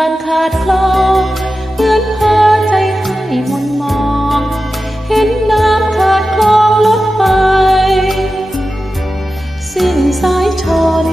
านขาดคลองเหมือนพาใจให้มนมอง เห็นน้ำขาดคลองลดไป สิ้นสายชน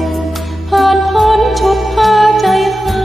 ผ่านพ้นชุดพาใจให้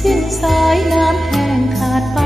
สิ้นสายน้ำแห้งขาดไป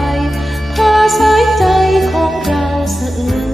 พาสายใจของเราสะอื้น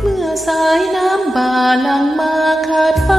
เมื่อสายน้ำบาหลังมาขาดไป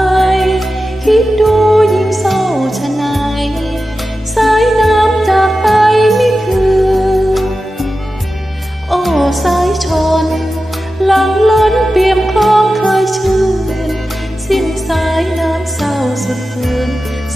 คิดดู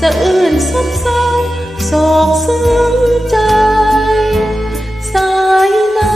สะอื้นซับเศร้าโศกซึ้งใจ สายน้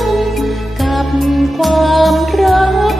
ำกับความรัก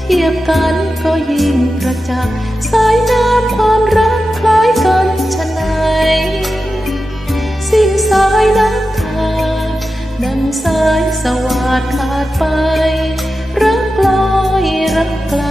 เทียบกันก็ยิ่งประจักษ์สายน้ำความรักคล้ายกันชะไหนสิ้นสายน้ำขาดดังสายสวาดขาดไป รักลอยรักไกล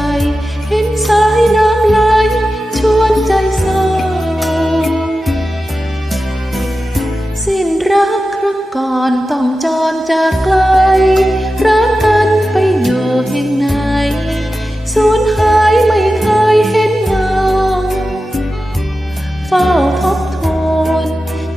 ก่อนต้องจรจากไกลรักกันไปอยู่แห่งไหนสูญหายไม่เคยเห็นเงาเฝ้าทบทวน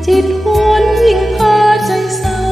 จิตหวนยิ่งพาใจเศร้า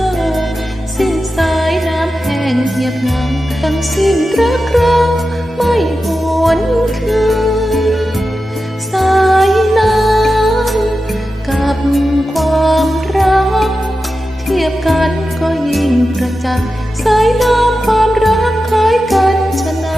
สิ้นสายน้ำแห้งเหียบเหงาทั้งสิ้นรักเรา ยบกันก็ยิ่งประจักษ์สายน้ำความรักคล้ายกันชะไหน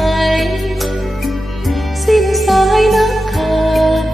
สิ้นสายน้ำขาด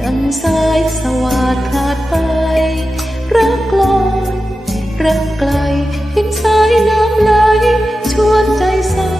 ดังสายสวาดขาดไป รักลอยรักไกลเห็นสายน้ำไหลชวนใจเศร้า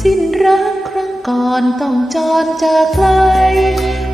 สิ้นรักครั้งก่อนต้องจรจากไกล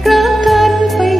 รักกันไป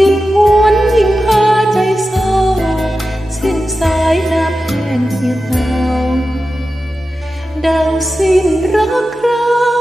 จิตหวนยิ่งพาใจเศร้า สิ้นสายน้ำแห้งเหียบเหงาดังสิ้นรักเรา